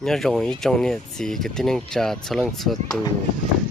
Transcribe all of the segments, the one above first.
nhớ rồi ý trong này gì cái tin anh trả số lần số tù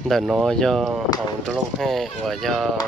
đã nó do hồng đồ long he và do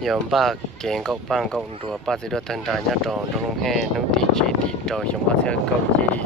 nhóm ba kiện cậu bang cậu đùa ba thì đôi thân đại nhớ tròn đồ long he nó đi chỉ đi trò chúng ba theo cậu gì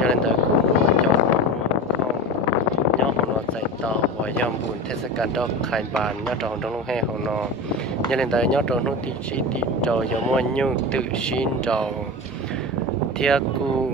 cho nên đời cũng đùa cho không nhớ hồng nó dạy tàu và do buồn thế sẽ cần đó khai bàn nhớ tròn đồ long he hồng nó cho nên đời nhớ tròn nó đi chỉ đi trò cho mua nhung tự xin trò theo cu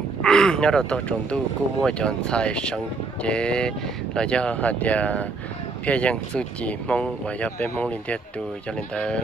nhớ đầu tổ trồng tu cu mua chọn xài sáng chế là do hạt nhà phía dân su chỉ mong và do bên mong liên tiếp từ cho lên tới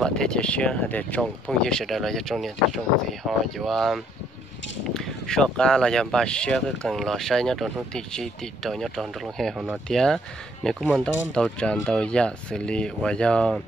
và thế chế xưa hạt để trồng phong như sự đời là do trồng nhà thì trồng gì họ chứ à số cá là do ba xưa cái cần lò sai nhớ tròn hút thị chi thị trầu nhớ trồng trong hè họ nói tía nếu cũng muốn đón tàu tràn tàu dạ xử lý và do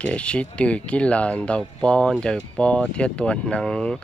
kể sĩ từ kỹ là tàu po giờ po thiết tuần nắng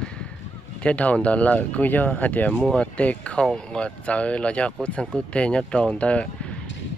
thế thầu đó là cứ do hạt địa mua tê không, và giờ là do cứ sang cứ tê nhớ tròn ta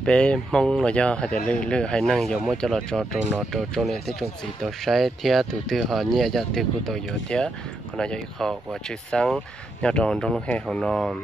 bé mong là do hạt địa lư lư hay năng giống mua cho là trò trò nó trò trò này thế trồng gì tổ sai thế từ từ họ nhẹ ra từ cứ tổ yếu thế còn là do ít khó và chữ sáng, nhớ tròn trong lúc hè họ nó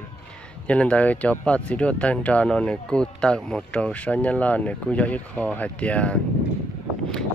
cho nên đầu cho ba chỉ được tăng trà nó này cứ tạo một trò sai nhân là này cứ do ít khó hạt địa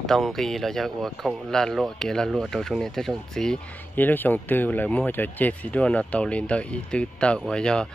tông kỳ là cho của không, là lụa kia là lụa trâu trong này, thế trong gì ý lúc trồng tư lại mua cho chế xí đua là tàu lên tới, ý tư tàu và do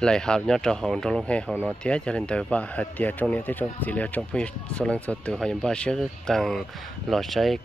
lại hợp nhau trò hồng trong lúc hè hồng nó tiếc cho nên tới và hạt tiền trong này, thế trong gì là trong phi số lần số từ họ những ba chiếc, càng lọt say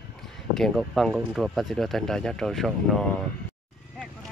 kiện gốc băng gốc đua ba đua thành đại nhau trâu rộng nó.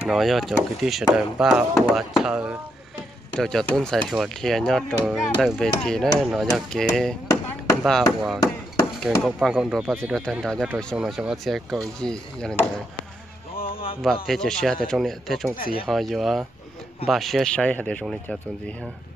Nó do cho cái tí sẽ đợi ba của thơ trâu cho tuân xài chuột thì nhau trâu đợi về thì nó nó do cái ba của cái gốc băng gốc đua ba chỉ đua thành đại nhau trâu xong nó xong ở xe cầu gì cho này và thế chỉ xe thì trong này thế trong gì họ giờ ba xe sai hay để trong này theo tuần gì ha.